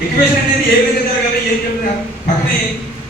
ఎక్యువేషన్ అనేది ఏ విధంగా జరగాలి ఏం చెప్పాలి పక్కనే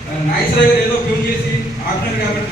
ఆ, నాగేశ్వరరావు గారు ఏదో ఫోన్ చేసి ఆపినారు కాబట్టి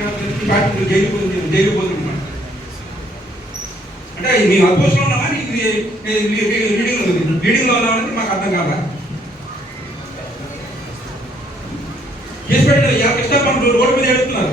పార్టీ జైలు పోతుంది జైలు పోతున్నాం అంటే మేము అపోజిషన్ ఉన్నామా? ఇది రీడింగ్ రీడింగ్లో ఉన్నామని మాకు అర్థం కాదా? కేసు పెట్టిన యాభై ఇష్టపడి రోడ్డు మీద ఎడుతున్నారు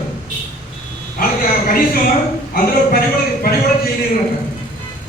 వాళ్ళకి కనీసం అందులో పని కూడా పని కూడా చేయలేరు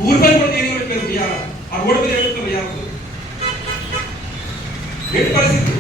ఊరి పని కూడా చేయలేదు ఆ రోడ్డు మీద ఎడుతున్నారు యాభై ఏంటి పరిస్థితి?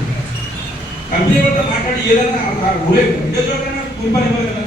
కంపెనీ వాళ్ళతో మాట్లాడి ఏదైనా ఆ ఊరే ఇదే చోటైనా కూలి ఇవ్వాలి కదా.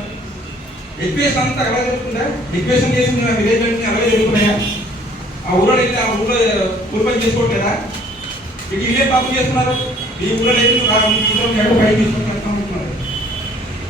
ఎక్వేషన్ అంతా ఎలా జరుగుతుందా ఎక్వేషన్ చేసిన విలేజ్ అన్ని అలాగే జరుగుతున్నాయా? ఆ ఊళ్ళో అయితే ఆ ఊళ్ళో కూలి చేసుకోవట్లేదా? ఇక ఇల్లే పాపం చేస్తున్నారు. ఈ ఊళ్ళో అయితే ఎక్కడ బయట తీసుకుంటున్నారు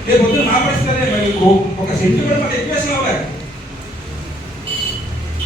రేపు పొద్దున్న నా పరిస్థితి మరి ఒక సెంటు కూడా మరి ఎక్వేషన్ అవ్వాలి.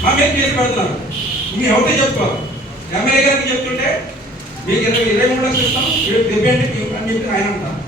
మా మీద కేసు పెడుతున్నారు? మీ ఎవరితో చెప్పుకోవాలి? ఎమ్మెల్యే గారికి చెప్తుంటే మీకు ఇరవై ఇరవై మూడు లక్షలు ఇస్తాం రేపు డెబ్బై అని చెప్పి ఆయన అంటారు.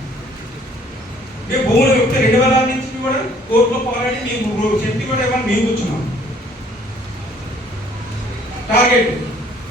మీ భూములు చెప్తే రెండు వేల ఆరు నుంచి కూడా కోర్టులో పోరాడి మేము చెప్పి కూడా ఇవ్వాలి మేము కూర్చున్నాం. టార్గెట్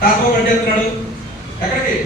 తాతో కట్టేస్తున్నాడు ఎక్కడికి?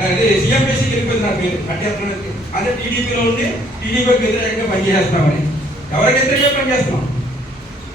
అదే సీఎంపీసీకి వెళ్ళిపోయింది పేరు కట్టేస్తున్నాడు అదే టీడీపీలో ఉండి టీడీపీకి వ్యతిరేకంగా పనిచేస్తామని ఎవరికి వ్యతిరేకంగా పనిచేస్తున్నాం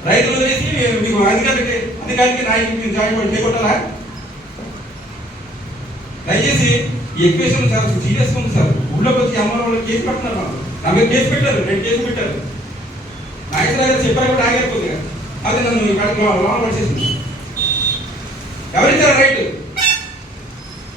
రైతులు వదిలేసి మీకు అధికారికి అధికారికి నాయకుడికి జాయిన్ చేయకొట్టాలా దయచేసి ఈ ఎక్వేషన్ సార్ సీరియస్ ఉంది సార్. ఊళ్ళోకి వచ్చి అమ్మ వాళ్ళు కేసు పెట్టినారు నాకు నా మీద కేసు పెట్టారు రెండు కేసు పెట్టారు. నాగేశ్వర గారు చెప్పారు కూడా ఆగిపోతుంది అది నన్ను ఇక్కడ లోన పడిచేసింది ఎవరిచ్చారు రైట్?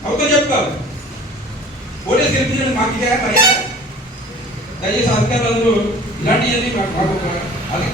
అవుతో చెప్తారు? పోలీస్ గెలిపించండి మాకు ఇదే మర్యాద దయచేసి అధికారులందరూ ఇలాంటివన్నీ మాకు మాకు అది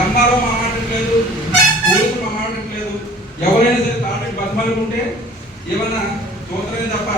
ఎంఆర్ఓ మాట్లాడట్లేదు పోలీసులు మాట్లాడట్లేదు ఎవరైనా సరే తాటి బతమాలుకుంటే ఏమన్నా చూడలేదు తప్ప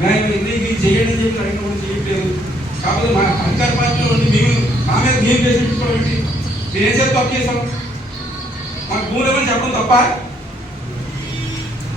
మేము ఇది చేయండి చెప్పి అడిగిన కూడా చేయట్లేదు కాకపోతే మా అధికార పార్టీలో ఉండి మేము మా మీద మేము చేసి పెట్టుకోవడం మేము ఏం చేసి తప్పు చేసాం మాకు భూమిని చెప్పడం తప్ప?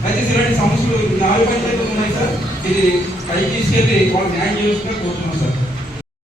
దయచేసి ఇలాంటి సమస్యలు నాలుగు పంచాయతీలు ఉన్నాయి సార్. ఇది పైకి తీసుకెళ్ళి వాళ్ళు న్యాయం చేస్తున్నా కోరుతున్నాం సార్.